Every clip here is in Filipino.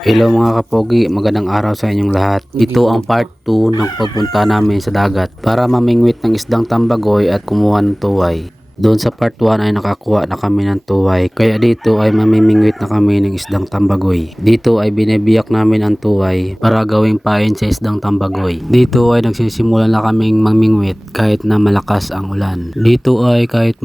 Hello mga kapogi, magandang araw sa inyong lahat. Ito ang part 2 ng pagpunta namin sa dagat para mamingwit ng isdang tambagoy at kumuha ng tuway. Doon sa part 1 ay nakakuha na kami ng tuway, kaya dito ay mamimingwit na kami ng isdang tambagoy. Dito ay binibiyak namin ang tuway para gawing pain sa isdang tambagoy. Dito ay nagsisimula na kaming mamingwit kahit na malakas ang ulan. Dito ay kahit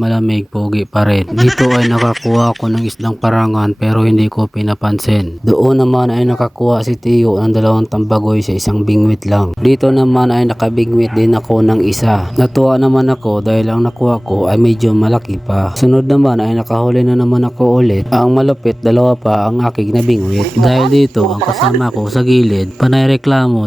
malamig, pogi pa rin. Dito ay nakakuha ako ng isdang parangan pero hindi ko pinapansin. Doon naman ay nakakuha si Tio ng dalawang tambagoy sa isang bingwit lang. Dito naman ay nakabingwit din ako ng isa. Natuwa naman ako dahil ang nakuha ko ay medyo malaki pa. Sunod naman ay nakahuli na naman ako ulit. Ang malupit, dalawa pa ang aking nabingwit. Dahil dito, ang kasama ko sa gilid, panay reklamo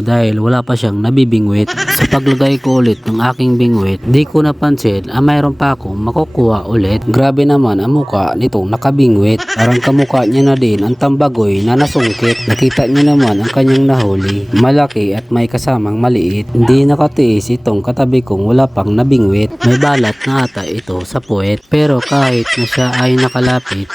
dahil wala pa siyang nabibingwit. Sa paglagay ko ulit ng aking bingwit, di ko napansin ah mayroon pa akong makukuha ulit. Grabe naman ang muka nitong nakabingwit. Parang kamukha niya na din ang tambagoy na nasungkit. Nakita niyo naman ang kanyang nahuli. Malaki at may kasamang maliit. Hindi nakatiis itong katabi kong wala pang nabingwit. May balat na ata ito sa puwet. Pero kahit na siya ay nakalapit,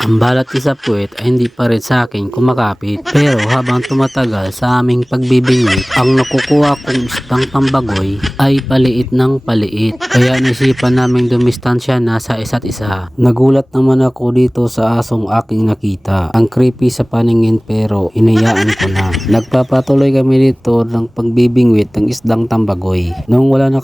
ang balat ni sa puwet ay hindi pa rin sa akin kumakapit. Pero habang tumatagal sa aming pagbibingwit, ang nakukuha kong isang tambagoy ay paliit ng paliit. Kaya nisipan naming dumistansya na sa isa't isa. Nagulat naman ako dito sa asong aking nakita. Ang creepy sa paningin pero inayaan ko na. Nagpapatuloy kami dito ng pagbibingwit ng isdang tambagoy. Nung wala na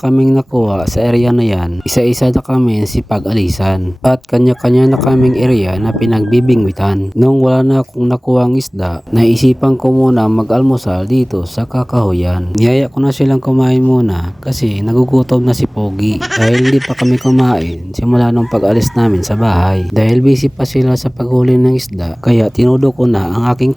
kaming nakuha sa area na yan, isa-isa na kami si pag-alisan. At kanya-kanya na kaming area na pinagbibingwitan. Nung wala na akong nakuha ang isda, naisipan ko muna mag-almusal dito sa kakahuyan. Niyaya ko na silang kumain muna kasi nagugutom na si Pogi. Dahil hindi pa kami kumain simula nung pag-alis namin sa bahay. Dahil busy pa sila sa paghuli ng isda, kaya tinudo ko na ang aking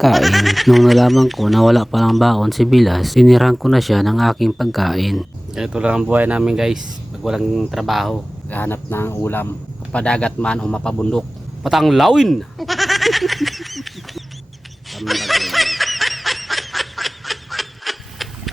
kain. Nung nalaman ko na wala palang baon si Bilas, sinirang ko na siya ng aking pagkain. Ito lang ang buhay namin guys, pag walang trabaho, gahanap ng ulam, mapadagat man o mapabundok. Patang lawin!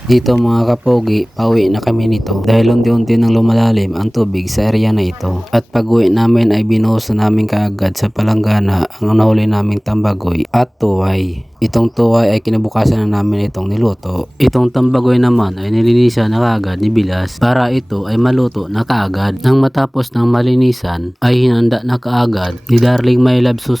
Dito mga kapogi, pauwi na kami nito dahil unti-unti nang lumalalim ang tubig sa area na ito. At pag uwi namin ay binuhos na namin kaagad sa palanggana ang nahuli naming tambagoy at tuway. Itong tuway ay kinabukasan na namin itong niluto. Itong tambagoy naman ay nilinisan na kaagad ni Bilas para ito ay maluto na kaagad. Nang matapos ng malinisan ay hinanda na kaagad ni Darling My Love So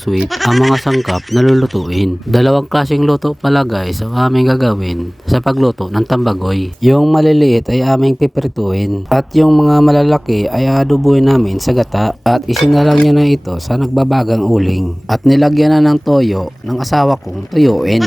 Sweet ang mga sangkap na lulutuin. Dalawang klaseng luto pala guys ang aming gagawin sa pagluto ng tambagoy. Yung maliliit ay aming piprituin at yung mga malalaki ay adubuin namin sa gata at isinalang niya na ito sa nagbabagang uling at nilagyan na ng toyo ng asawa kong tuyuin.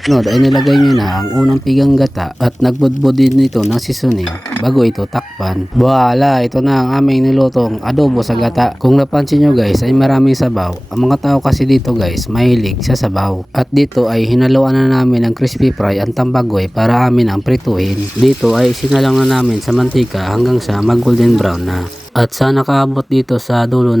No, dahil nilagay niya na ang unang pigang gata at nagbudbud din nito ng seasoning bago ito takpan. Buhala, ito na ang aming nilutong adobo sa gata. Kung napansin nyo guys ay maraming sabaw. Ang mga tao kasi dito guys mahilig sa sabaw. At dito ay hinaluan na namin ng crispy fry ang tambagoy para amin ang prituhin. Dito ay sinalang na namin sa mantika hanggang sa mag golden brown na. At sa nakaabot dito sa dulo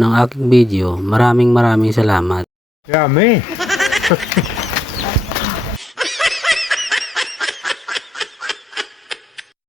ng aking video, maraming maraming salamat. Yummy.